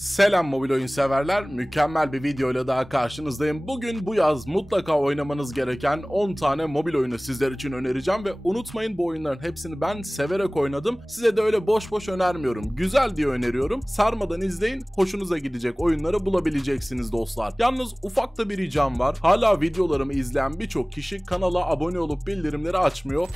Selam mobil oyun severler. Mükemmel bir videoyla daha karşınızdayım. Bugün bu yaz mutlaka oynamanız gereken 10 tane mobil oyunu sizler için önereceğim ve unutmayın bu oyunların hepsini ben severek oynadım. Size de öyle boş boş önermiyorum. Güzel diye öneriyorum. Sarmadan izleyin. Hoşunuza gidecek oyunları bulabileceksiniz dostlar. Yalnız ufak da bir ricam var. Hala videolarımı izleyen birçok kişi kanala abone olup bildirimleri açmıyor.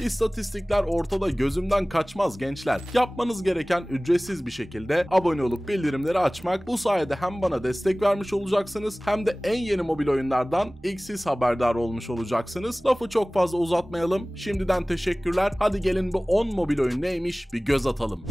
İstatistikler ortada gözümden kaçmaz gençler. Yapmanız gereken ücretsiz bir şekilde abone olup bildirimleri açmak bu sayede hem bana destek vermiş olacaksınız hem de en yeni mobil oyunlardan ilk siz haberdar olmuş olacaksınız. Lafı çok fazla uzatmayalım. Şimdiden teşekkürler. Hadi gelin bu 10 mobil oyun neymiş bir göz atalım.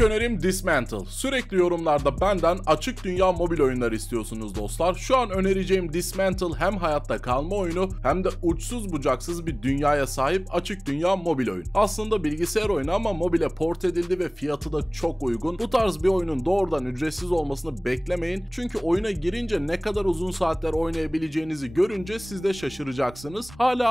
Önerim Dismantle. Sürekli yorumlarda benden açık dünya mobil oyunları istiyorsunuz dostlar. Şu an önereceğim Dismantle hem hayatta kalma oyunu hem de uçsuz bucaksız bir dünyaya sahip açık dünya mobil oyun. Aslında bilgisayar oyunu ama mobile port edildi ve fiyatı da çok uygun. Bu tarz bir oyunun doğrudan ücretsiz olmasını beklemeyin. Çünkü oyuna girince ne kadar uzun saatler oynayabileceğinizi görünce siz de şaşıracaksınız. Hala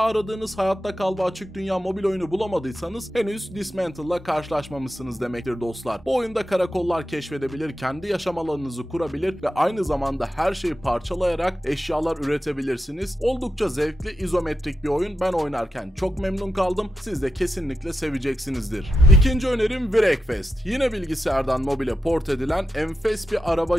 aradığınız hayatta kalma açık dünya mobil oyunu bulamadıysanız henüz Dismantle'la karşılaşmamışsınız demektir dostlar Bu oyunda karakollar keşfedebilir, kendi yaşam alanınızı kurabilir ve aynı zamanda her şeyi parçalayarak eşyalar üretebilirsiniz. Oldukça zevkli, izometrik bir oyun. Ben oynarken çok memnun kaldım. Siz de kesinlikle seveceksinizdir. İkinci önerim Wreckfest. Yine bilgisayardan mobile port edilen enfes bir araba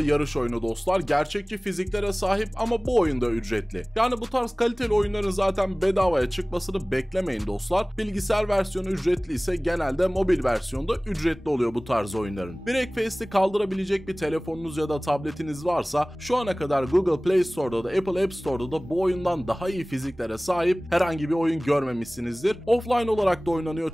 yarış oyunu dostlar. Gerçekçi fiziklere sahip ama bu oyunda ücretli. Yani bu tarz kaliteli oyunların zaten bedavaya çıkmasını beklemeyin dostlar. Bilgisayar versiyonu ücretli ise genelde mobil versiyonda ücretli oluyor bu tarz tarz oyunların. Breakfast'i kaldırabilecek bir telefonunuz ya da tabletiniz varsa şu ana kadar Google Play Store'da da Apple App Store'da da bu oyundan daha iyi fiziklere sahip herhangi bir oyun görmemişsinizdir. Offline olarak da oynanıyor.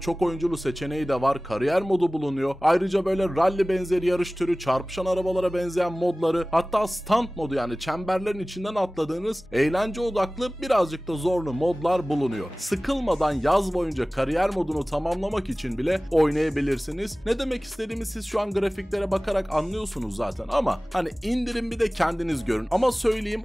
Çok oyunculu seçeneği de var. Kariyer modu bulunuyor. Ayrıca böyle rally benzeri yarış türü, çarpışan arabalara benzeyen modları, hatta stunt modu yani çemberlerin içinden atladığınız eğlence odaklı birazcık da zorlu modlar bulunuyor. Sıkılmadan yaz boyunca kariyer modunu tamamlamak için bile oynayabilirsiniz. Ne demek istediğimi siz şu an grafiklere bakarak anlıyorsunuz zaten ama hani indirin bir de kendiniz görün. Ama söyleyeyim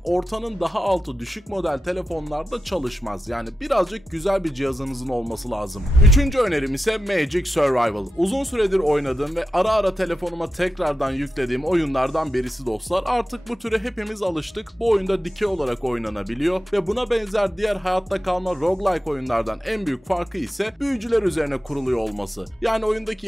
ortanın daha altı düşük model telefonlarda çalışmaz. Yani birazcık güzel bir cihazınızın olması lazım. Üçüncü önerim ise Magic Survival. Uzun süredir oynadığım ve ara ara telefonuma tekrardan yüklediğim oyunlardan birisi dostlar. Artık bu türe hepimiz alıştık. Bu oyunda dikey olarak oynanabiliyor ve buna benzer diğer hayatta kalma roguelike oyunlardan en büyük farkı ise büyücüler üzerine kuruluyor olması. Yani oyundaki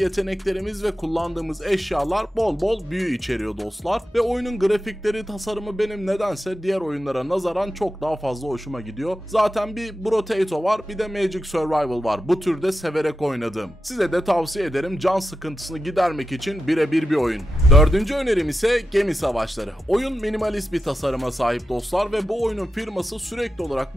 yeteneklerimiz ve kullandığımız eşyalar bol bol büyü içeriyor dostlar. Ve oyunun grafikleri, tasarımı benim nedense diğer oyunlara nazaran çok daha fazla hoşuma gidiyor. Zaten bir Brotato var bir de Magic Survival var. Bu türde severek oynadığım. Size de tavsiye ederim can sıkıntısını gidermek için birebir bir oyun. Dördüncü önerim ise Gemi Savaşları. Oyun minimalist bir tasarıma sahip dostlar ve bu oyunun firması sürekli olarak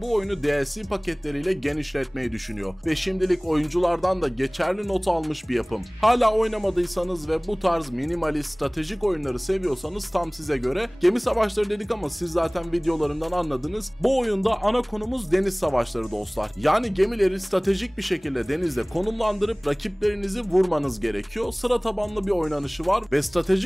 bu oyunu DLC paketleriyle genişletmeyi düşünüyor. Ve şimdilik oyunculardan da geçerli not almış bir yapım. Hala oynamadıysanız ve bu tarz minimalist stratejik oyunları seviyorsanız tam size göre. Gemi savaşları dedik ama siz zaten videolarından anladınız. Bu oyunda ana konumuz deniz savaşları dostlar. Yani gemileri stratejik bir şekilde denizde konumlandırıp rakiplerinizi vurmanız gerekiyor. Sıra tabanlı bir oynanışı var ve stratejik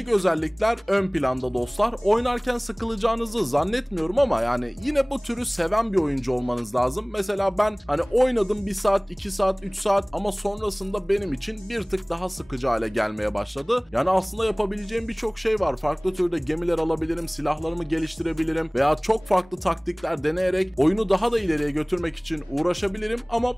özellikler ön planda dostlar. Oynarken sıkılacağınızı zannetmiyorum ama yani yine bu türü seven bir oyuncu olmanız lazım. Mesela ben hani oynadım 1 saat, 2 saat, 3 saat ama sonrasında benim için bir tık daha sıkıcı hale gelmeye başladı. Yani aslında yapabileceğim birçok şey var. Farklı türde gemiler alabilirim, silahlarımı geliştirebilirim veya çok farklı taktikler deneyerek oyunu daha da ileriye götürmek için uğraşabilirim. Ama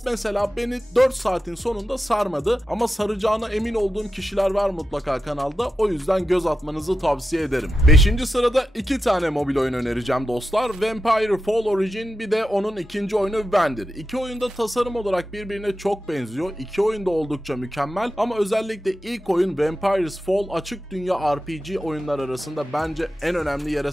mesela beni 4 saatin sonunda sarmadı. Ama saracağına emin olduğum kişiler var mutlaka kanalda. O yüzden göz atmanızı tavsiye ederim. 5. sırada 2 tane mobil oyun önereceğim dostlar. Vampire Fall Origin bir de onun ikinci oyunu Vendir. İki oyunda tasarım olarak birbirine çok benziyor. İki oyunda oldukça mükemmel ama özellikle ilk oyun Vampires Fall açık dünya RPG oyunlar arasında bence en önemli yere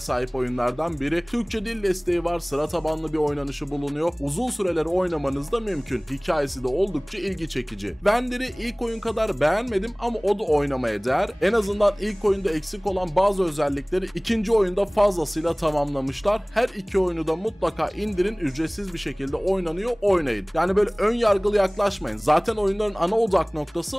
sahip oyunlardan biri. Türkçe dil desteği var, sıra tabanlı bir oynanışı bulunuyor. Uzun süreler oynamanız da mümkün. Hikayesi de oldukça ilgi çekici. Vender'i ilk oyun kadar beğenmedim ama o da oynamaya değer. En azından ilk oyunda eksik olan bazı özellikleri ikinci oyunda fazlasıyla tamamlamışlar. Her iki oyunu da mutlaka indirin ücretsiz bir şekilde oynanıyor oynayın. Yani böyle ön yargılı yaklaşmayın. Zaten oyunların ana odak noktası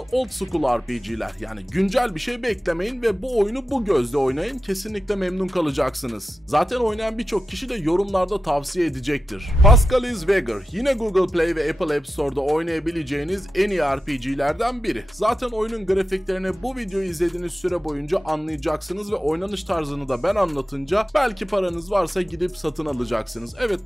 old school RPG'ler. Yani güncel bir şey beklemeyin ve bu oyunu bu gözle oynayın. Kesinlikle memnun kalacaksınız. Zaten oynayan birçok kişi de yorumlarda tavsiye edecektir. Pascal is Vega yine Google Play ve Apple App Store'da oynayabileceğiniz en iyi RPG'lerden biri. Zaten oyunun grafiklerini bu videoyu izlediğiniz süre boyunca anlayacaksınız ve oynanış tarzını da ben anlatınca belki paranız varsa gidip satın alacaksınız. Evet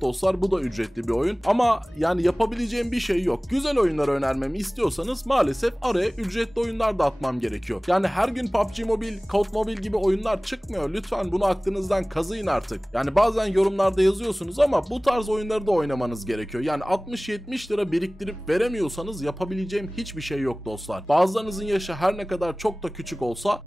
dostlar bu da ücretli bir oyun ama yani yapabileceğim bir şey yok. Güzel oyunlar önermemi istiyorsanız maalesef araya ücretli oyunlar da atmam gerekiyor. Yani her gün PUBG Mobile, Code Mobile gibi oyunlar çıkmıyor. Lütfen bunu aklınızdan kazıyın artık. Yani bazen yorumlarda yazıyorsunuz ama bu tarz oyunları da oynamanız gerekiyor. Yani 60-70 lira biriktirip veremiyorsanız yapabileceğim hiçbir şey yok dostlar. Bazılarınızın yaşı her ne kadar çok da küçük olsa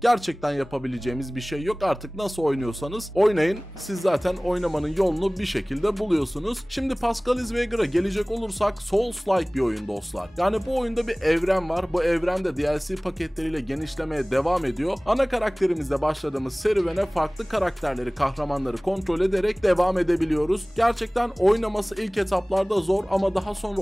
gerçekten yapabileceğimiz bir şey yok. Artık nasıl oynuyorsanız oynayın. Siz zaten oynamanın yolunu bir şekilde buluyorsunuz. Şimdi Pascal Isveger'a gelecek olursak Souls-like bir oyun dostlar. Yani bu oyunda bir evren var. Bu evren de DLC paketleriyle genişlemeye devam ediyor. Ana karakterimizle başladığımız serüvene farklı karakterleri, kahramanları kontrol ederek devam edebiliyoruz. Gerçekten oynaması ilk etaplarda zor ama daha sonra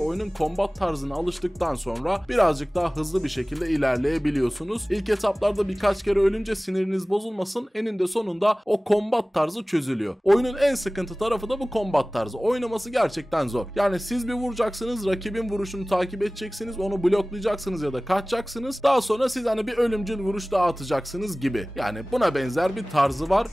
oyunun kombat tarzına alıştıktan sonra birazcık daha hızlı bir şekilde ilerleyebiliyorsunuz. İlk etaplarda birkaç kere ölünce siniriniz bozulmasın. Eninde sonunda o kombat tarzı çözülüyor. Oyunun en sıkıntı tarafı da bu kombat tarzı. Oynaması gerçekten zor. Yani siz bir vuracaksınız, rakibin vuruşunu takip edeceksiniz, onu bloklayacaksınız ya da kaçacaksınız. Daha sonra siz hani bir ölümcül vuruş daha atacaksınız gibi. Yani buna benzer bir tarzı var.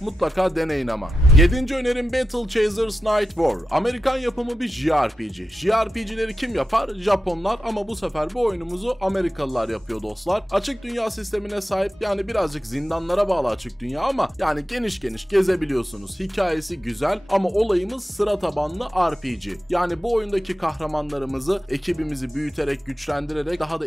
Mutlaka deneyin ama. Yedinci önerim Battle Chasers Night War. Amerikan yapımı bir JRPG. JRPG'leri kim yapar? Japonlar ama bu sefer bu oyunumuzu Amerikalılar yapıyor dostlar. Açık dünya sistemine sahip yani birazcık zindanlara bağlı açık dünya ama yani geniş geniş gezebiliyorsunuz. Hikayesi güzel ama olayımız sıra tabanlı RPG. Yani bu oyundaki kahramanlarımızı ekibimizi büyüterek güçlendirerek daha da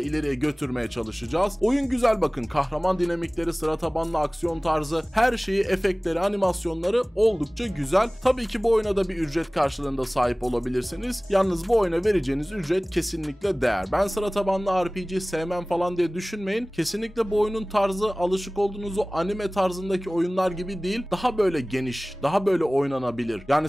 ileriye götürmeye çalışacağız. Oyun güzel bakın kahraman dinamikleri, sıra tabanlı aksiyon tarzı, her şeyi, efektleri, animasyonları oldukça güzel. Tabii ki bu oyuna da bir ücret karşılığında sahip olabilirsiniz. Yalnız bu oyuna vereceğiniz ücret kesinlikle değer. Ben sıra tabanlı RPG sevmem falan diye düşünmeyin. Kesinlikle bu oyunun tarzı alışık olduğunuz o anime tarzındaki oyunlar gibi değil. Daha böyle geniş, daha böyle oynanabilir. Yani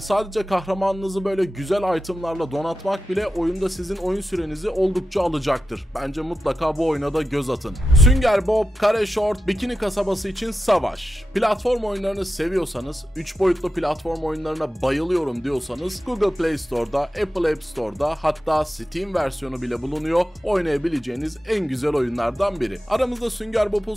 sadece kahramanınızı böyle güzel itemlarla donatmak bile oyunda sizin oyun sürenizi oldukça alacaktır. Bence mutlaka bu oyuna da göz atın. Sünger Bob, Kare Short, Bikini kasabası için savaş. Platform oyunlarını seviyorsanız, 3 boyutlu platform oyunlarına bayılıyorum diyorsanız Google Play Store'da, Apple App Store'da hatta Steam versiyonu bile bulunuyor. Oynayabileceğiniz en güzel oyunlardan biri. Aramızda Sünger Bob'u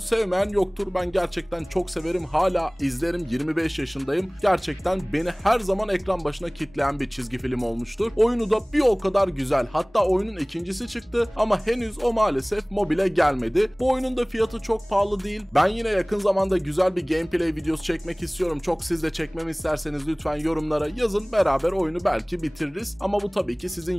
sevmeyen yoktur. Ben gerçekten çok severim. Hala izlerim. 25 yaşındayım. Gerçekten beni her zaman ekran başına kitleyen bir çizgi film olmuştur. Oyunu da bir o kadar güzel. Hatta oyunun ikincisi çıktı ama henüz o maalesef mobile gelmedi. Bu oyunun da fiyatı çok pahalı değil. Ben yine yakın zamanda güzel bir gameplay videosu çekmek istiyorum. Çok siz de çekmemi isterseniz lütfen yorumlara yazın. Beraber oyunu belki bitiririz. Ama bu tabii ki sizin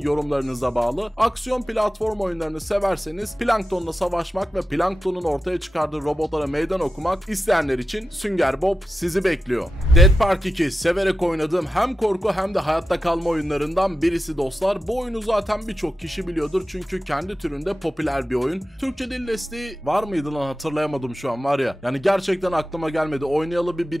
yorumlarınıza bağlı. Aksiyon platform oyunlarını severseniz Plankton'la savaşmak ve Plankton'un ortaya çıkardığı robotlara meydan okumak isteyenler için Sünger Bob sizi bekliyor. Dead Park 2 severek oynadığım hem korku hem de hayatta kalma oyunlarından birisi dostlar. Bu oyunu zaten birçok kişi biliyordur çünkü kendi türünde popüler bir oyun. Türkçe dil desteği var mıydı lan hatırlayamadım şu an var ya. Yani gerçekten aklıma gelmedi. Oynayalı bir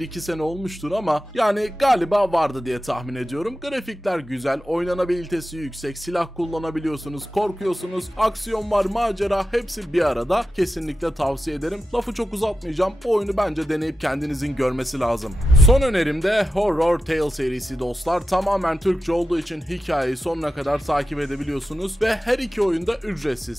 1-2 sene olmuştur ama yani galiba vardı diye tahmin ediyorum. Grafikler güzel, oynanabilitesi yüksek, silah kullanabiliyorsunuz, korkuyorsunuz, aksiyon var, macera hepsi bir arada. Kesinlikle tavsiye ederim. Lafı çok uzatmayacağım. Bu oyunu bence deneyip kendinizin görmesi lazım. Son önerim de Horror Tale serisi dostlar. Tamamen Türkçe olduğu için hikayeyi sonuna kadar takip edebiliyorsunuz ve her iki oyunda ücretsiz.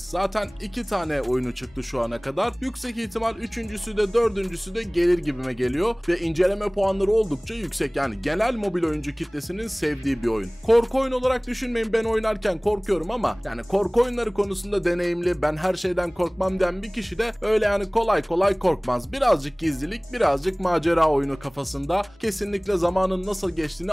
Zaten iki tane oyunu çıktı şu ana kadar. Yüksek ihtimal üçüncüsü de dördüncüsü de gelir gibime geliyor ve inceleme puanları oldukça yüksek. Yani genel mobil oyuncu kitlesinin sevdiği bir oyun. Korku oyun olarak düşünmeyin ben oynarken korkuyorum ama yani korku oyunları konusunda deneyimli ben her şeyden korkmam diyen bir kişi de öyle yani kolay kolay korkmaz. Birazcık gizlilik birazcık macera oyunu kafasında. Kesinlikle zamanın nasıl geçtiğini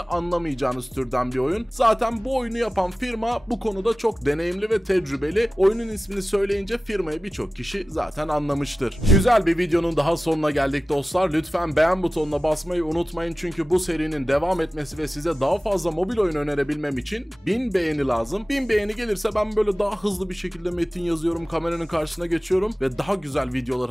anlamayacağınız türden bir oyun. Zaten bu oyunu yapan firma bu konuda çok deneyimli ve tecrübeli. Oyunun ismini söyleyince firmayı birçok kişi zaten anlamıştır. Güzel bir videonun daha sonuna geldik dostlar. Lütfen beğen butonuna basmayı unutmayın çünkü bu serinin devam etmesi ve size daha fazla mobil oyun önerebilmem için 1000 beğeni lazım. 1000 beğeni gelirse ben böyle daha hızlı bir şekilde metin yazıyorum, kameranın karşısına geçiyorum ve daha güzel videolar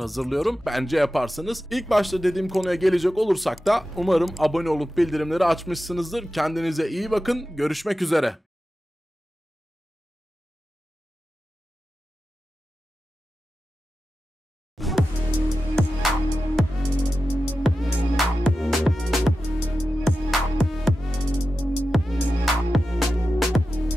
hazırlıyorum. Bence yaparsınız. İlk başta dediğim konuya gelecek olursak da umarım abone olup bildirimleri açmışsınızdır. Kendinize iyi bakın. Görüşmek üzere.